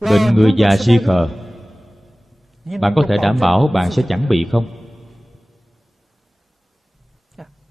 Bệnh người già si khờ. Bạn có thể đảm bảo bạn sẽ chẳng bị không?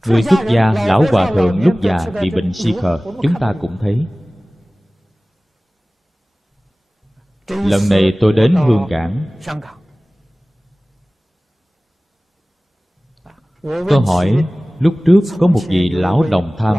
Người xuất gia, lão hòa thượng lúc già bị bệnh si khờ Chúng ta cũng thấy. Lần này tôi đến Hương Cảng. Tôi hỏi Lúc trước có một vị lão đồng tham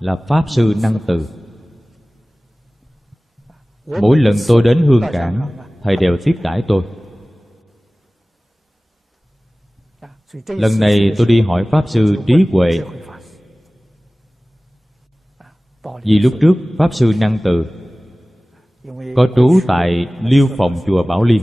Là Pháp Sư Năng Từ Mỗi lần tôi đến Hương Cảng, Thầy đều tiếp đãi tôi. Lần này tôi đi hỏi Pháp Sư Trí Huệ. Vì lúc trước, Pháp Sư Năng Từ Có trú tại Liêu Phòng Chùa Bảo Liên.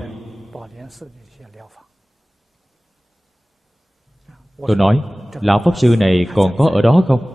Tôi nói, Lão Pháp Sư này còn có ở đó không?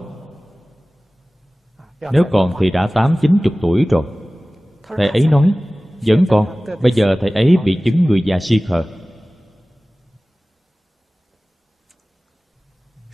Nếu còn thì đã tám chín chục tuổi rồi. Thầy ấy nói Vẫn còn Bây giờ thầy ấy bị chứng người già si khờ.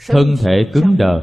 Thân thể cứng đờ.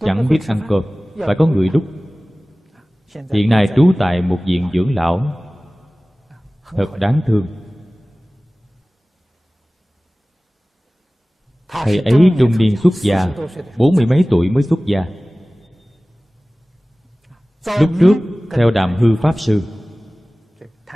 Chẳng biết ăn cơm, Phải có người đúc. Hiện nay trú tại một viện dưỡng lão. Thật đáng thương. Thầy ấy trung niên xuất gia, Bốn mươi mấy tuổi mới xuất gia. Lúc trước theo Đàm Hư Pháp Sư.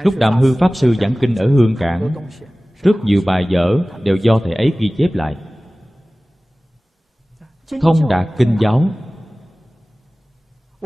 Lúc Đàm Hư Pháp Sư giảng kinh ở Hương Cảng, Rất nhiều bài vở đều do thầy ấy ghi chép lại. Thông đạt kinh giáo.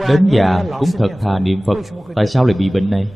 Đến già cũng thật thà niệm Phật, Tại sao lại bị bệnh này?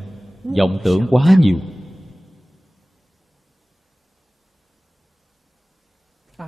Vọng tưởng quá nhiều.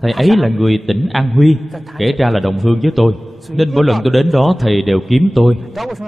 Thầy ấy là người tỉnh An Huy Kể ra là đồng hương với tôi. Nên mỗi lần tôi đến đó thầy đều kiếm tôi.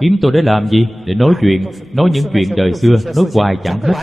Kiếm tôi để làm gì? Để nói chuyện Nói những chuyện đời xưa Nói hoài chẳng hết.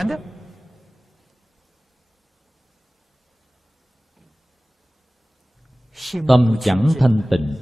Tâm chẳng thanh tịnh.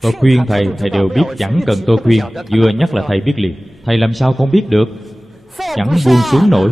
Tôi khuyên thầy, thầy đều biết chẳng cần tôi khuyên. Vừa nhắc là thầy biết liền. Thầy làm sao không biết được? Chẳng buông xuống nổi.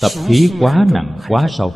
Tập khí quá nặng, quá sâu.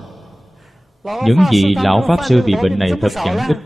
Những vị lão Pháp Sư bị bệnh này thật chẳng ít.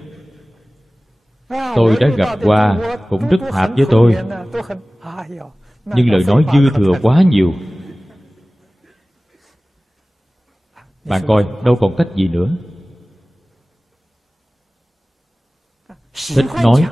Tôi đã gặp qua, Cũng rất hạp với tôi. Nhưng lời nói dư thừa quá nhiều. Bạn coi, đâu còn cách gì nữa. Thích nói.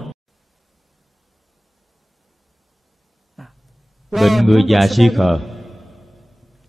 Bệnh người già si khờ.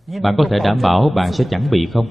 Bạn có thể đảm bảo bạn sẽ chẳng bị không?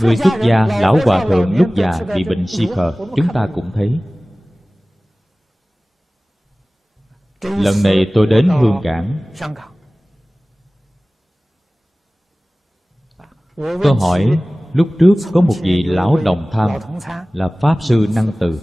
Người xuất gia, lão hòa thượng lúc già bị bệnh si khờ Chúng ta cũng thấy. Lần này tôi đến Hương Cảng. Tôi hỏi Lúc trước có một vị lão đồng tham Là Pháp Sư Năng Từ.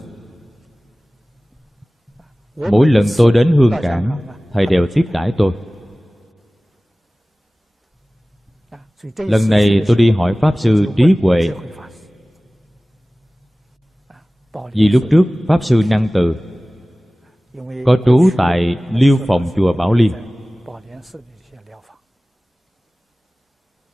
Mỗi lần tôi đến Hương Cảng Thầy đều tiếp đãi tôi Lần này tôi đi hỏi Pháp Sư Trí Huệ. Vì lúc trước, Pháp Sư Năng Từ Có trú tại Liêu Phòng Chùa Bảo Liên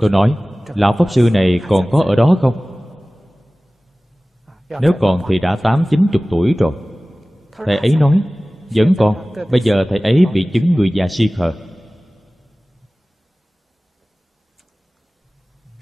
Tôi nói, Lão Pháp Sư này còn có ở đó không? Nếu còn thì đã tám, chín chục tuổi rồi. Thầy ấy nói, Vẫn còn. Bây giờ thầy ấy bị chứng người già si khờ.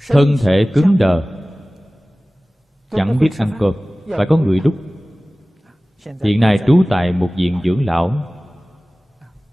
Thân thể cứng đờ. Chẳng biết ăn cơm. Phải có người đúc. Hiện nay trú tại một viện dưỡng lão.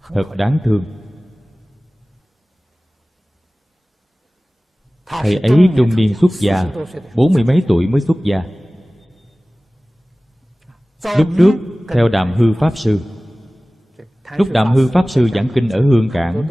Thật đáng thương. Thầy ấy trung niên xuất gia Bốn mươi mấy tuổi mới xuất gia. Lúc trước theo Đàm Hư Pháp Sư. Lúc Đàm Hư Pháp Sư giảng kinh ở Hương Cảng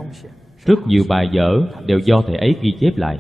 Rất nhiều bài vở đều do thầy ấy ghi chép lại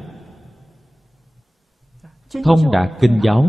Thông đạt kinh giáo.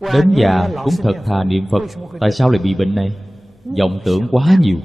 Đến già cũng thật thà niệm Phật Tại sao lại bị bệnh này? Vọng tưởng quá nhiều.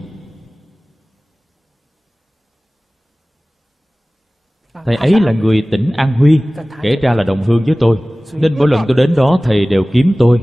Thầy ấy là người tỉnh An Huy Kể ra là đồng hương với tôi. Nên mỗi lần tôi đến đó thầy đều kiếm tôi.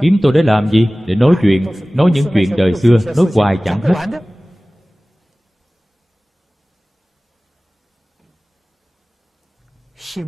Kiếm tôi để làm gì? Để nói chuyện Nói những chuyện đời xưa Nói hoài chẳng hết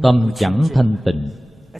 Tâm chẳng thanh tịnh.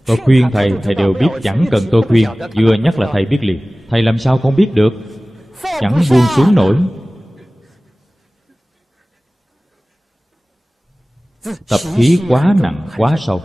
Tôi khuyên thầy, thầy đều biết chẳng cần tôi khuyên. Vừa nhắc là thầy biết liền. Thầy làm sao không biết được? Chẳng buông xuống nổi. Tập khí quá nặng, quá sâu.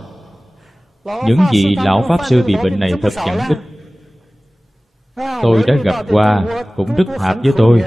Những vị lão Pháp Sư bị bệnh này thật chẳng ít. Tôi đã gặp qua Cũng rất hạp với tôi.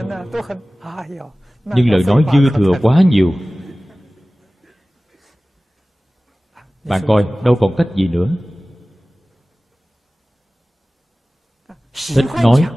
Nhưng lời nói dư thừa quá nhiều Bạn coi đâu còn cách gì nữa. Thích nói.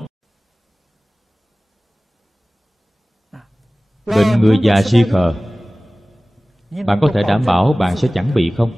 Bệnh người già si khờ. Bạn có thể đảm bảo bạn sẽ chẳng bị không?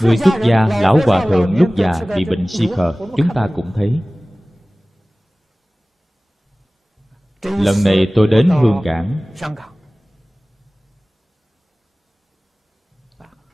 Người xuất gia, lão hòa thượng lúc già bị bệnh si khờ Chúng ta cũng thấy. Lần này tôi đến Hương Cảng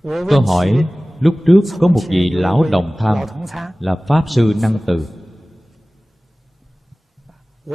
Tôi hỏi Lúc trước có một vị lão đồng tham Là Pháp Sư Năng Từ.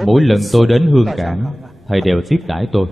Mỗi lần tôi đến Hương Cảng Thầy đều tiếp đãi tôi.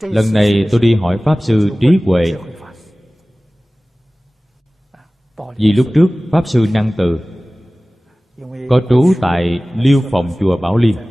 Lần này tôi đi hỏi Pháp Sư Trí Huệ Vì lúc trước Pháp Sư Năng Từ Có trú tại Liêu Phòng Chùa Bảo Liên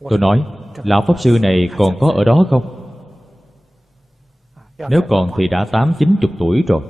Tôi nói, Lão Pháp Sư này còn có ở đó không? Nếu còn thì đã tám, chín chục tuổi rồi.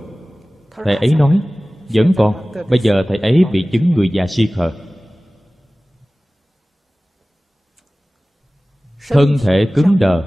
Thầy ấy nói, Vẫn còn, Bây giờ thầy ấy bị chứng người già si khờ. Thân thể cứng đờ,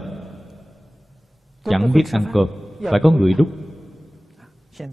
Chẳng biết ăn cơm, Phải có người đúc.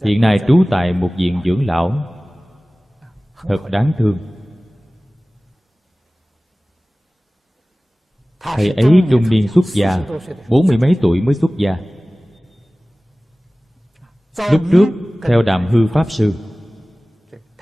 Hiện nay trú tại một viện dưỡng lão, Thật đáng thương. Thầy ấy trung niên xuất gia, Bốn mươi mấy tuổi mới xuất gia. Lúc trước, theo Đàm Hư Pháp Sư,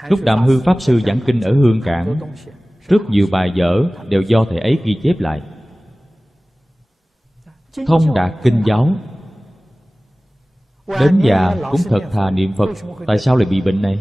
Lúc Đàm Hư Pháp Sư giảng kinh ở Hương Cảng, Rất nhiều bài vở đều do thầy ấy ghi chép lại. Thông đạt kinh giáo. Đến già cũng thật thà niệm Phật, Tại sao lại bị bệnh này?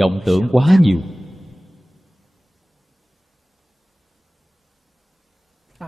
Vọng tưởng quá nhiều.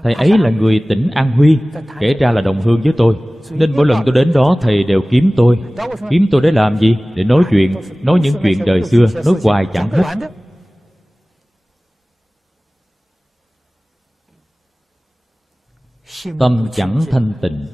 Thầy ấy là người tỉnh An Huy Kể ra là đồng hương với tôi. Nên mỗi lần tôi đến đó thầy đều kiếm tôi. Kiếm tôi để làm gì? Để nói chuyện Nói những chuyện đời xưa Nói hoài chẳng hết. Tâm chẳng thanh tịnh.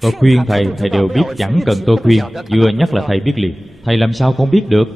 Tôi khuyên thầy, thầy đều biết chẳng cần tôi khuyên. Vừa nhắc là thầy biết liền. Thầy làm sao không biết được?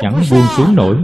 Chẳng buông xuống nổi.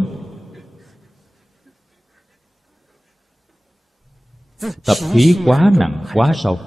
Tập khí quá nặng, quá sâu.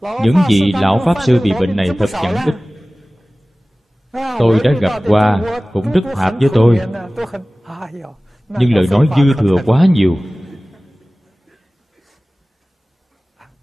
Những vị lão Pháp Sư bị bệnh này thật chẳng ít. Tôi đã gặp qua Cũng rất hạp với tôi. Nhưng lời nói dư thừa quá nhiều.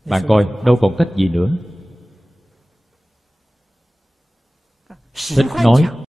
Bạn coi đâu còn cách gì nữa. Thích nói.